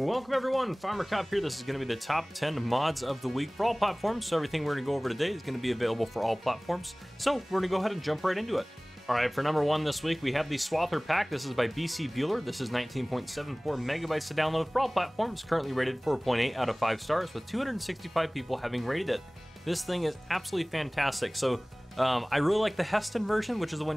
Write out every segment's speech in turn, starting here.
Welcome everyone, Farmer Cop here. This is going to be the top 10 mods of the week for all platforms. So everything we're going to go over today is going to be available for all platforms. So we're going to go ahead and jump right into it. All right, for number one this week, we have the Swather Pack. This is by BC Bueller. This is 19.74 megabytes to download for all platforms, currently rated 4.8 out of 5 stars, with 265 people having rated it. This thing is absolutely fantastic. So um, I really like the Hesston version, which is the one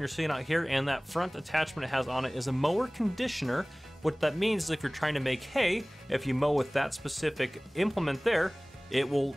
you're seeing out here, and that front attachment it has on it is a mower conditioner what that means is if you're trying to make hay, if you mow with that specific implement there, it will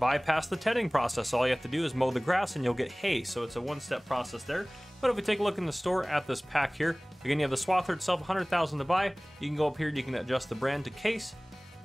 bypass the tedding process. All you have to do is mow the grass and you'll get hay. So it's a one-step process there. But if we take a look in the store at this pack here, again, you have the Swather itself, 100,000 to buy. You can go up here, you can adjust the brand to Case,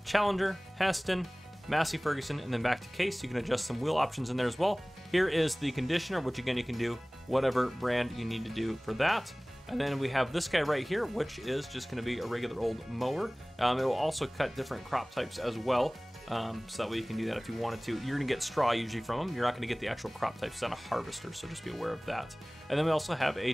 Challenger, Hesston, Massey Ferguson, and then back to Case. You can adjust some wheel options in there as well. Here is the conditioner, which again, you can do whatever brand you need to do for that. And then we have this guy right here, which is just going to be a regular old mower. Um, it will also cut different crop types as well. Um, so that way you can do that if you wanted to. You're going to get straw usually from them. You're not going to get the actual crop types. Not a harvester, so just be aware of that. And then we also have a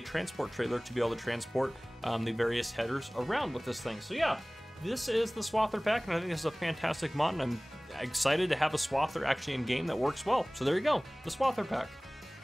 transport trailer to be able to transport um, the various headers around with this thing. So yeah, this is the Swather pack, and I think this is a fantastic mod, and I'm excited to have a Swather actually in game that works well. So there you go, the Swather pack.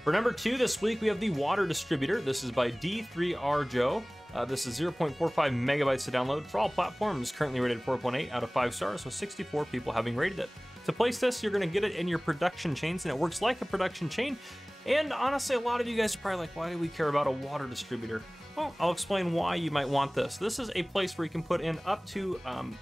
For number two this week, we have the Water Distributor. This is by D3R Joe. Uh, this is 0.45 megabytes to download for all platforms, currently rated 4.8 out of 5 stars, with 64 people having rated it. To place this, you're going to get it in your production chains, and it works like a production chain. And honestly, a lot of you guys are probably like, why do we care about a water distributor? Well, I'll explain why you might want this. This is a place where you can put in up to um,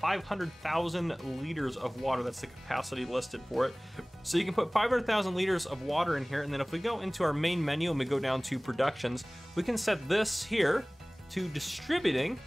500,000 liters of water. That's the capacity listed for it. So you can put 500,000 liters of water in here, and then if we go into our main menu and we go down to productions, we can set this here to distributing,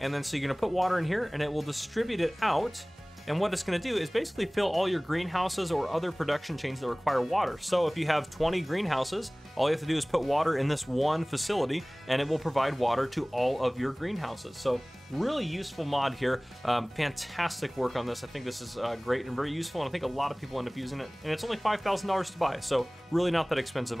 and then so you're gonna put water in here, and it will distribute it out and what it's to do is basically fill all your greenhouses or other production chains that require water. So if you have 20 greenhouses, all you have to do is put water in this one facility and it will provide water to all of your greenhouses. So really useful mod here. Um, fantastic work on this. I think this is uh, great and very useful and I think a lot of people end up using it. And it's only $5,000 to buy, so really not that expensive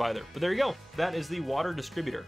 either. But there you go. That is the water distributor.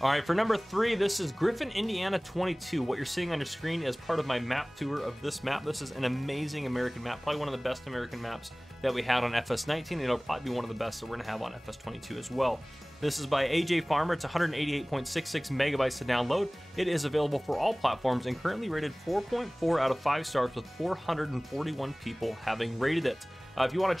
All right, for number three, this is Griffin, Indiana 22. What you're seeing on your screen is part of my map tour of this map. This is an amazing American map, probably one of the best American maps that we had on FS19. It'll probably be one of the best that we're gonna have on FS22 as well. This is by AJ Farmer. It's 188.66 megabytes to download. It is available for all platforms and currently rated 4.4 out of 5 stars with 441 people having rated it. Uh, if you want to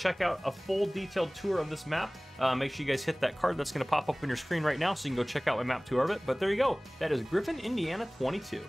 check out a full detailed tour of this map, uh, make sure you guys hit that card that's going to pop up on your screen right now so you can go check out my map tour of it. But there you go. That is Griffin, Indiana 22.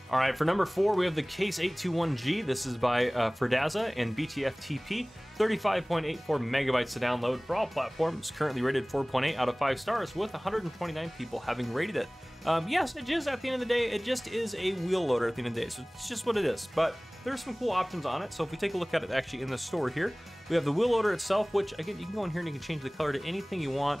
All right, for number four, we have the Case 821G. This is by uh, Ferdaza and BTFTP. 35.84 megabytes to download for all platforms. Currently rated 4.8 out of 5 stars, with 129 people having rated it. Um, yes, it is at the end of the day, it just is a wheel loader at the end of the day, so it's just what it is. But there's some cool options on it. So if we take a look at it actually in the store here, we have the wheel loader itself, which again, you can go in here and you can change the color to anything you want.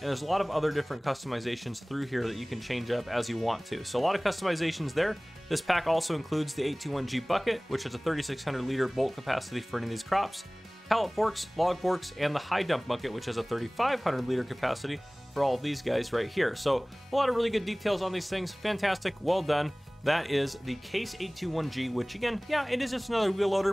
And there's a lot of other different customizations through here that you can change up as you want to. So a lot of customizations there. This pack also includes the 821G bucket, which has a 3,600 liter bolt capacity for any of these crops, pallet forks, log forks, and the high dump bucket, which has a 3,500 liter capacity for all of these guys right here. So a lot of really good details on these things. Fantastic, well done. That is the Case 821G, which again, yeah, it is just another wheel loader,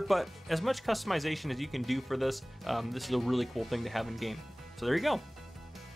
but as much customization as you can do for this, um, this is a really cool thing to have in game. So there you go.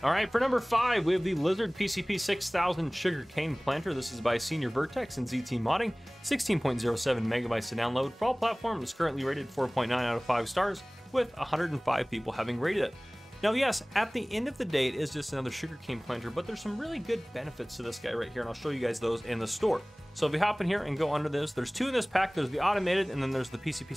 All right, for number five, we have the Lizard PCP 6000 Sugarcane Planter. This is by Senior Vertex and ZT Modding. 16.07 megabytes to download for all platforms. Currently rated 4.9 out of 5 stars, with 105 people having rated it. Now, yes, at the end of the day, it is just another sugarcane planter, but there's some really good benefits to this guy right here, and I'll show you guys those in the store. So if we hop in here and go under this, there's two in this pack. There's the automated and then there's the PCP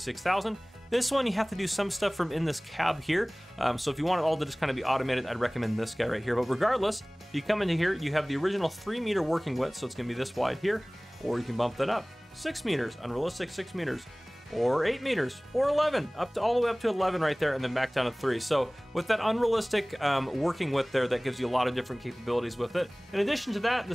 6000. This one, you have to do some stuff from in this cab here. Um, so if you want it all to just kind of be automated, I'd recommend this guy right here. But regardless, if you come into here, you have the original three meter working width. So it's gonna be this wide here, or you can bump that up. Six meters, unrealistic six meters or 8 meters, or 11, up to all the way up to 11 right there, and then back down to 3. So with that unrealistic um, working width there, that gives you a lot of different capabilities with it. In addition to that, the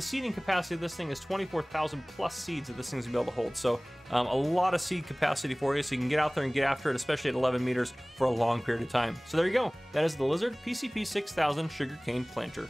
seeding capacity of this thing is 24,000 plus seeds that this thing's gonna be able to hold. So um, a lot of seed capacity for you, so you can get out there and get after it, especially at 11 meters for a long period of time. So there you go. That is the Lizard PCP 6000 Sugarcane Planter.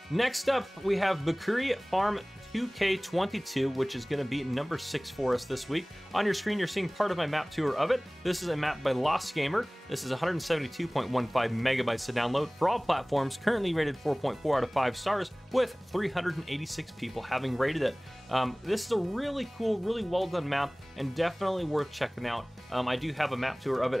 Next up, we have Bacuri Farm 2K22, which is going to be number 6 for us this week. On your screen, you're seeing part of my map tour of it. This is a map by Lost Gamer. This is 172.15 megabytes to download for all platforms, currently rated 4.4 out of 5 stars, with 386 people having rated it. Um, this is a really cool, really well done map, and definitely worth checking out. Um, I do have a map tour of it,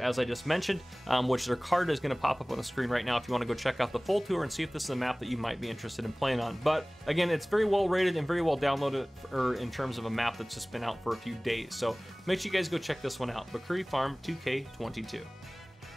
as I just mentioned, um, which their card is going to pop up on the screen right now if you want to go check out the full tour and see if this is a map that you might be interested in playing on. But again, it's very well rated and very well downloaded for, in terms of a map that's just been out for a few days. So make sure you guys go check this one out. Bacuri Farm 2K22.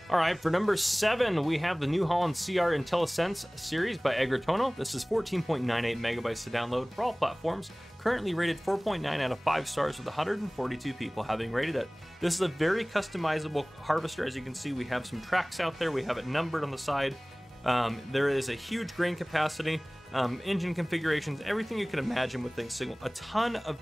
All right, for number seven, we have the New Holland CR IntelliSense series by Agritono. This is 14.98 megabytes to download for all platforms currently rated 4.9 out of 5 stars with 142 people having rated it. This is a very customizable harvester. As you can see, we have some tracks out there. We have it numbered on the side. Um, there is a huge grain capacity, um, engine configurations, everything you can imagine with things. A ton of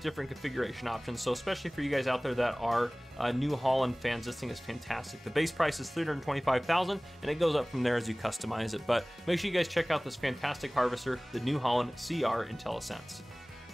different configuration options. So especially for you guys out there that are uh, New Holland fans, this thing is fantastic. The base price is 325000 and it goes up from there as you customize it. But make sure you guys check out this fantastic harvester, the New Holland CR IntelliSense.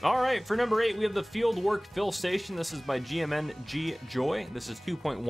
All right, for number eight, we have the Fieldwork Fill Station. This is by GMN G Joy. This is 2.19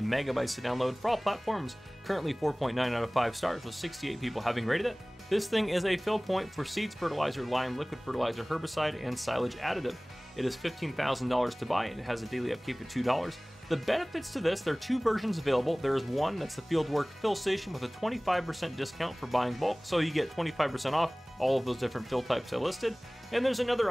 megabytes to download for all platforms. Currently 4.9 out of 5 stars, with 68 people having rated it. This thing is a fill point for seeds, fertilizer, lime, liquid fertilizer, herbicide, and silage additive. It is $15,000 to buy, and it has a daily upkeep of $2. The benefits to this, there are two versions available. There is one that's the Fieldwork Fill Station with a 25% discount for buying bulk, so you get 25% off all of those different fill types I listed. And there's another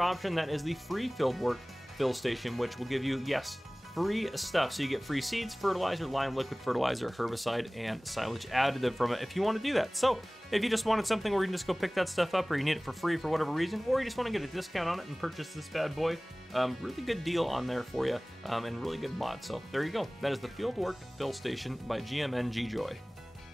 option that is the free field work fill station, which will give you, yes, free stuff. So you get free seeds, fertilizer, lime, liquid fertilizer, herbicide, and silage additive from it if you want to do that. So if you just wanted something where you can just go pick that stuff up or you need it for free for whatever reason, or you just want to get a discount on it and purchase this bad boy, um, really good deal on there for you um, and really good mod. So there you go. That is the Fieldwork Fill Station by GMN Joy.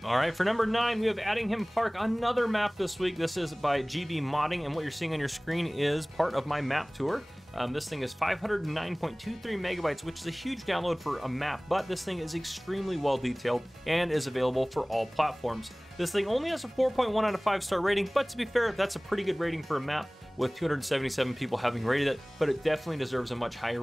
All right, for number nine, we have Attingham Park, another map this week. This is by GB Modding, and what you're seeing on your screen is part of my map tour. Um, this thing is 509.23 megabytes, which is a huge download for a map, but this thing is extremely well detailed and is available for all platforms. This thing only has a 4.1 out of 5 star rating, but to be fair, that's a pretty good rating for a map with 277 people having rated it, but it definitely deserves a much higher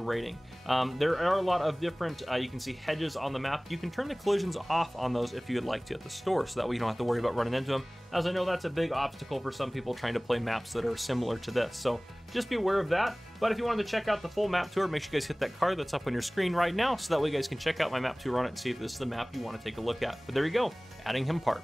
rating. Um, there are a lot of different, uh, you can see hedges on the map. You can turn the collisions off on those if you would like to at the store, so that way you don't have to worry about running into them, as I know that's a big obstacle for some people trying to play maps that are similar to this. So just be aware of that. But if you wanted to check out the full map tour, make sure you guys hit that card that's up on your screen right now, so that way you guys can check out my map tour on it and see if this is the map you want to take a look at. But there you go, Attingham Park.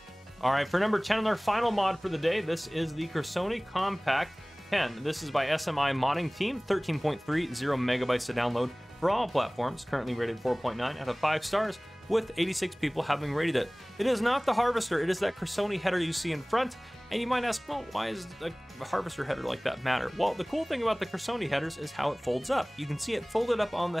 All right, for number 10 on our final mod for the day, this is the Cressoni Compact 10. This is by SMI Modding Team, 13.30 megabytes to download for all platforms, currently rated 4.9 out of 5 stars, with 86 people having rated it. It is not the Harvester, it is that Cressoni header you see in front, and you might ask, well, why is the Harvester header like that matter? Well, the cool thing about the Cressoni headers is how it folds up. You can see it folded up on the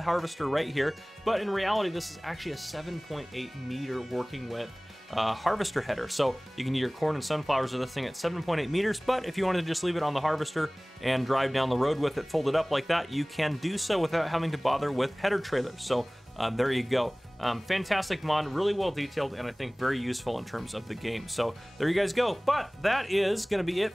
Harvester right here, but in reality, this is actually a 7.8 meter working width uh, harvester header. So you can do your corn and sunflowers with this thing at 7.8 meters, but if you wanted to just leave it on the harvester and drive down the road with it folded up like that, you can do so without having to bother with header trailers. So uh, there you go. Um, fantastic mod, really well detailed, and I think very useful in terms of the game. So there you guys go. But that is going to be it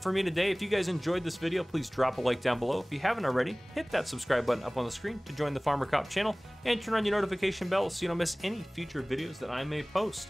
for me today. If you guys enjoyed this video, please drop a like down below. If you haven't already, hit that subscribe button up on the screen to join the Farmer Cop channel, and turn on your notification bell so you don't miss any future videos that I may post.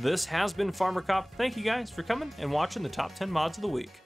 This has been Farmer Cop. Thank you guys for coming and watching the top 10 mods of the week.